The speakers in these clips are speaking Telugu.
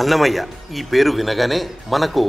అన్నమయ్య ఈ పేరు వినగానే మనకు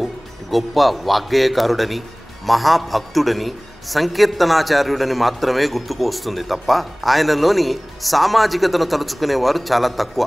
గొప్ప వాగ్గేయకారుడని మహాభక్తుడని సంకీర్తనాచార్యుడని మాత్రమే గుర్తుకు వస్తుంది తప్ప ఆయనలోని సామాజికతను తలుచుకునేవారు చాలా తక్కువ.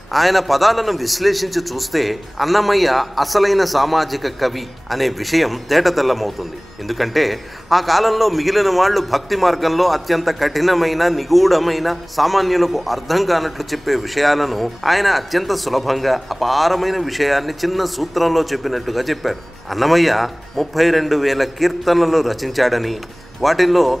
ఆయన పదాలను విశ్లేషించి చూస్తే అన్నమయ్య అసలైన సామాజిక కవి అనే విషయం తేటతెల్లమవుతుంది. ఎందుకంటే ఆ కాలంలో మిగిలిన వాళ్ళు భక్తి మార్గంలో అత్యంత కఠినమైన నిగూఢమైన సామాన్యులకు అర్థం కానట్లు చెప్పే విషయాలను ఆయన అత్యంత సులభంగా అపారమైన విషయాన్ని చిన్న సూత్రంలో చెప్పినట్టుగా చెప్పాడు. అన్నమయ్య ముప్పై రెండు వేల కీర్తనలు రచించాడని వాటిల్లో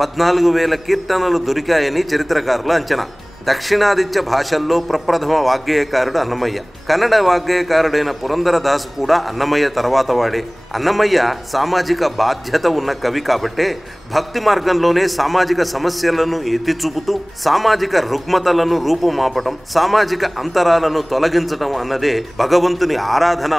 పద్నాలుగు వేల కీర్తనలు దొరికాయని చరిత్రకారుల అంచనా. దక్షిణాదిత్య భాషల్లో ప్రప్రథమ వాగ్గేయకారుడు అన్నమయ్య. కన్నడ వాగ్గేయకారుడైన పురంధరదాసు కూడా అన్నమయ్య తర్వాత వాడే. అన్నమయ్య సామాజిక బాధ్యత ఉన్న కవి కాబట్టే భక్తి మార్గంలోనే సామాజిక సమస్యలను ఎత్తి చూపుతూ సామాజిక రుగ్మతలను రూపుమాపటం సామాజిక అంతరాలను తొలగించడం అన్నదే భగవంతుని ఆరాధన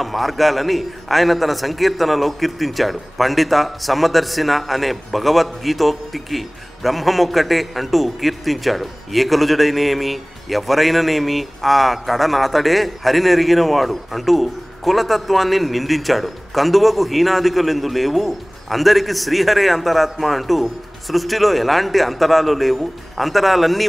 మార్గాలని ఆయన తన సంకీర్తనలో కీర్తించాడు. పండిత సమదర్శిన అనే భగవద్గీతోక్తికి బ్రహ్మమొక్కటే అంటూ కీర్తించాడు. ఏకలుజుడైనేమి? ఎవరైననేమి? ఆ కడనాతడే హరినెరిగినవాడు అంటూ కులతత్వాన్ని నిందించాడు. కందువకు హీనాదికలెందు లేవు. అందరికి శ్రీహరే అంతరాత్మ అంటూ సృష్టిలో ఎలాంటి అంతరాలు లేవు అంతరాలన్నీ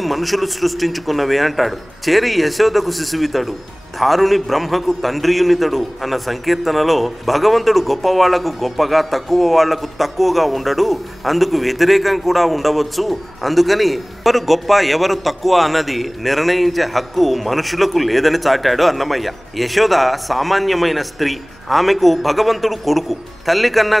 మనుషులు సృష్టించుకున్నవే అంటాడు. చేరి యశోదకు శిశువితడు ధారుని బ్రహ్మకు తండ్రియునితడు అన్న సంకీర్తనలో భగవంతుడు గొప్పవాళ్ళకు గొప్పగా తక్కువ వాళ్ళకు తక్కువగా ఉండడు అందుకు వ్యతిరేకం కూడా ఉండవచ్చు. అందుకని ఎవరు గొప్ప ఎవరు తక్కువ అన్నది నిర్ణయించే హక్కు మనుషులకు లేదని చాటాడు అన్నమయ్య. యశోద సామాన్యమైన స్త్రీ ఆమెకు భగవంతుడు కొడుకు. తల్లి కన్నా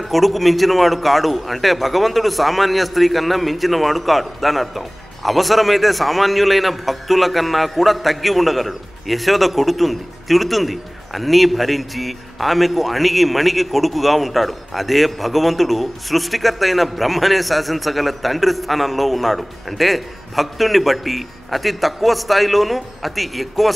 కొడుకు మించినవాడు కాడు అంటే భగవంతుడు సామాన్య స్త్రీ కన్నా మించినవాడు కాడు. దాని అర్థం అవసరమైతే సామాన్యులైన భక్తుల కన్నా కూడా తగ్గి ఉండగలడు. యశోద కొడుతుంది తిడుతుంది. అన్నీ భరించి ఆమెకు అణిగి మణిగి కొడుకుగా ఉంటాడు. అదే భగవంతుడు సృష్టికర్త అయిన బ్రహ్మనే శాసించగల తండ్రి స్థానంలో ఉన్నాడు. అంటే భక్తుణ్ణి బట్టి అతి తక్కువ స్థాయిలోనూ అతి ఎక్కువ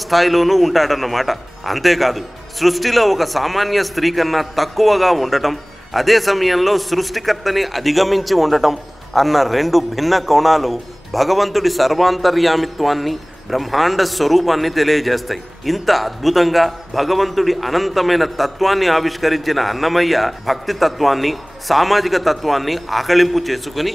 స్థాయిలోనూ ఉంటాడన్నమాట. అంతేకాదు సృష్టిలో ఒక సామాన్య స్త్రీ కన్నా తక్కువగా ఉండటం అదే సమయంలో సృష్టికర్తని అధిగమించి ఉండటం అన్న రెండు భిన్న కోణాలు భగవంతుడి సర్వాంతర్యామిత్వాన్ని బ్రహ్మాండ స్వరూపాన్ని తెలియజేస్తాయి. ఇంత అద్భుతంగా భగవంతుడి అనంతమైన తత్వాన్ని ఆవిష్కరించిన అన్నమయ్య భక్తి తత్వాన్ని సామాజిక తత్వాన్ని ఆకళింపు చేసుకుని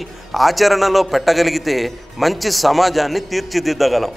ఆచరణలో పెట్టగలిగితే మంచి సమాజాన్ని తీర్చిదిద్దగలం.